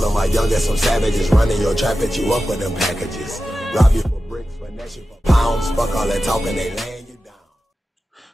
All of my youngest, some savages running your trap at you up with them packages. Rob you for bricks, finesse you for pounds. Fuck all that talking, they you down.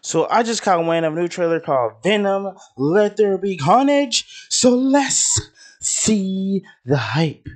So I just caught wind of a new trailer called Venom Let There Be Carnage. So let's see the hype.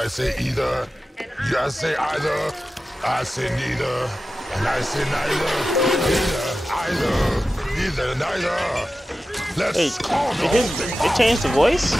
I say either. You say either. I say neither. And I say neither. Neither. Either. Neither. Neither. Let's Hey, call it, did, it changed the voice?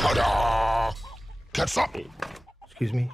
Ta-da! Catch up. Excuse me?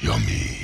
Yummy.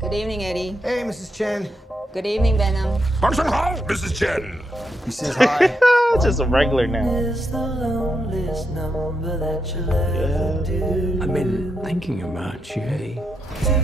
Good evening, Eddie. Hey, Mrs. Chen. Good evening, Venom. Function how, Mrs. Chen? He says hi. it's just a regular now. is the loneliest number that you'll ever do. I've been thinking about you, Eddie. Two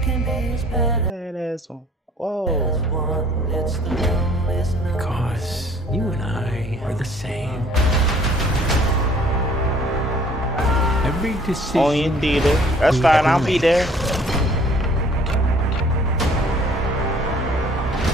can be as bad That one. Whoa. as one. It's the loneliest number. Because you and I are the same. Every decision. Only in theater. That's fine. I'll be there.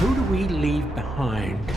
Who do we leave behind?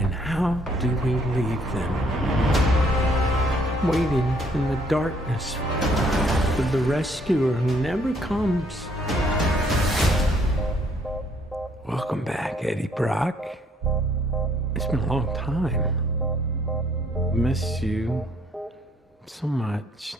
And how do we leave them? Waiting in the darkness for the rescuer who never comes. Welcome back, Eddie Brock. It's been a long time. Miss you so much.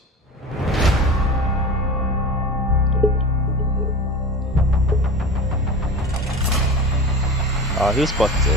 Oh, he was supposed to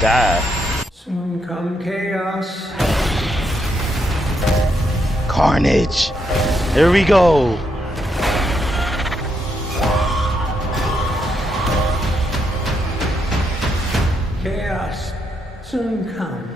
die. Soon come chaos. Carnage. Here we go. Chaos soon come.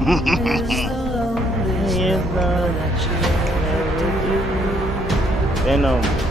Venom.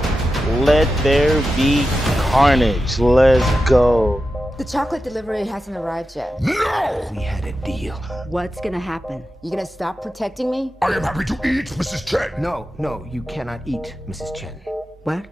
Let there be carnage. Let's go. The chocolate delivery hasn't arrived yet. No! We had a deal. What's gonna happen? You gonna stop protecting me? I am happy to eat, Mrs. Chen. No, no, you cannot eat, Mrs. Chen. What?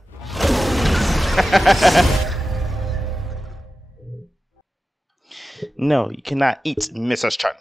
No, you cannot eat Mrs. Chen.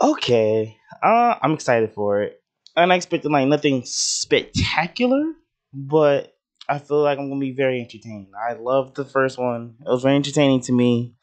Okay, uh, I'm excited for it. I'm expecting like nothing spectacular, but I feel like I'm gonna be very entertained. I loved the first one; it was very entertaining to me.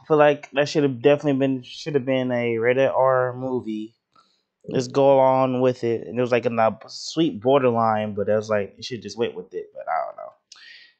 I feel like that should have definitely been should have been a rated R movie. Let's go on with it, and it was like in the sweet borderline, but it was like you should just wait with it. But I don't know.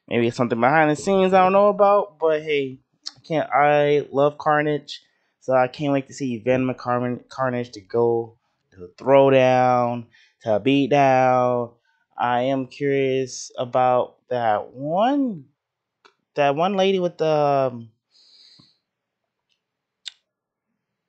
Maybe it's something behind the scenes I don't know about, but hey, I can't. I love Carnage, so I can't wait to see Venom Carnage to go to throw down, to beat down. I am curious about that one, that one lady with the um,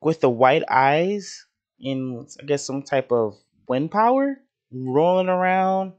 with the white eyes in I guess some type of wind power rolling around.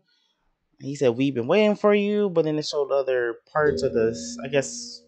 He said we've been waiting for you, but then it showed other parts of this, I guess,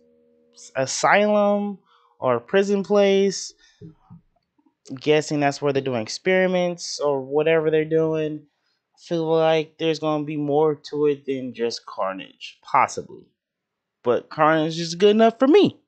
asylum or prison place. Guessing that's where they're doing experiments or whatever they're doing. I feel like there's gonna be more to it than just Carnage, possibly. But Carnage is good enough for me.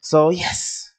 So yes,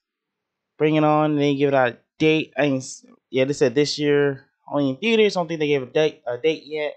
bring it on. They give it a date. I mean, yeah, they said this year only in theaters. I don't think they gave a date a date yet.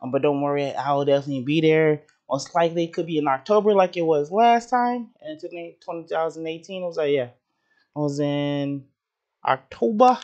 Um, but don't worry, I will definitely be there. Most likely, it could be in October, like it was last time. And today, 2018, it was like, yeah, I was in October.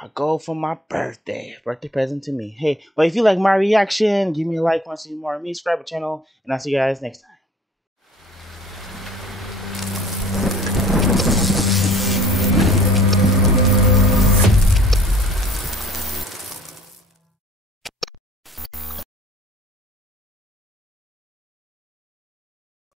I go for my birthday, birthday present to me. Hey, but if you like my reaction, give me a like, want to see more of me, subscribe to the channel, and I'll see you guys next time.